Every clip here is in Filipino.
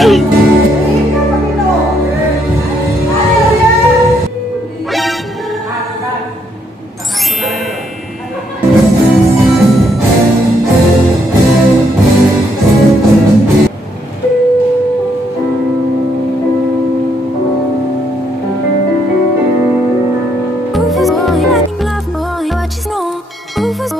Hey!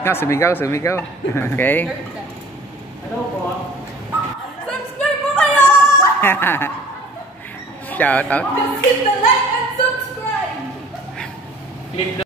Shoutout nga, sumigaw, sumigaw. Okay. Hello po. Subscribe po kayo! Shoutout. Just hit the like and subscribe! Click